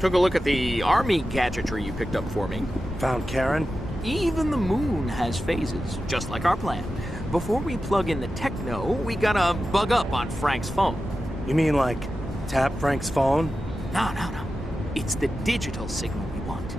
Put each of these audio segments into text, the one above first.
Took a look at the army gadgetry you picked up for me. Found Karen? Even the moon has phases, just like our plan. Before we plug in the techno, we gotta bug up on Frank's phone. You mean like tap Frank's phone? No, no, no. It's the digital signal we want.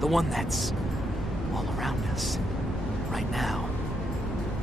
The one that's all around us. Right now.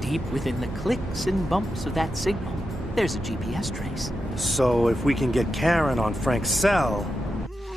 Deep within the clicks and bumps of that signal, there's a GPS trace. So if we can get Karen on Frank's cell...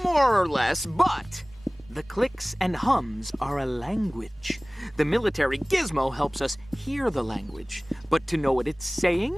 More or less, but the clicks and hums are a language. The military gizmo helps us hear the language, but to know what it's saying,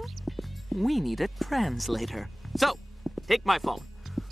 we need a translator. So, take my phone.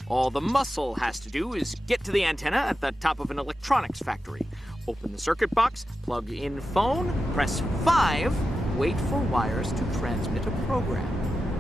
All the muscle has to do is get to the antenna at the top of an electronics factory. Open the circuit box, plug in phone, press 5, wait for wires to transmit a program.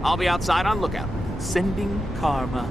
I'll be outside on lookout, sending karma.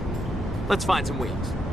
Let's find some wheels.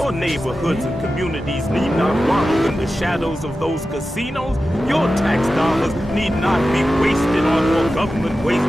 Your neighborhoods and communities need not wallow in the shadows of those casinos. Your tax dollars need not be wasted on more government waste.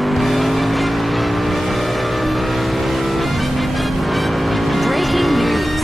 Breaking news.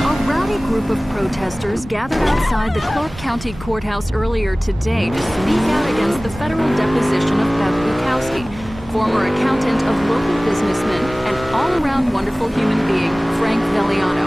A rowdy group of protesters gathered outside the Clark County Courthouse earlier today to speak out against the federal deposition of Beth Bukowski, former accountant of local businessman and all-around wonderful human being Frank Veliano.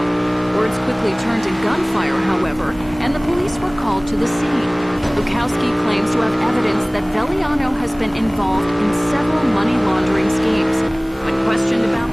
Words quickly turned to gunfire, however, and the police were called to the scene. Bukowski claims to have evidence that Veliano has been involved in several money laundering schemes. When questioned about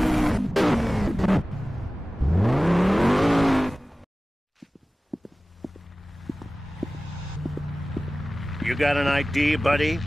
You got an ID, buddy?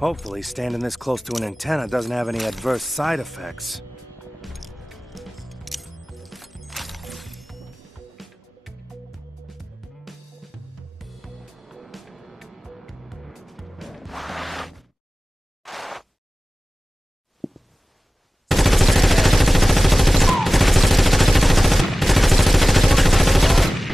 Hopefully, standing this close to an antenna doesn't have any adverse side effects.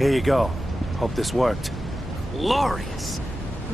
Here you go. Hope this worked. Glorious!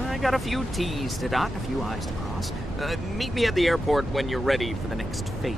I got a few T's to dot, a few I's to cross. Uh, meet me at the airport when you're ready for the next phase.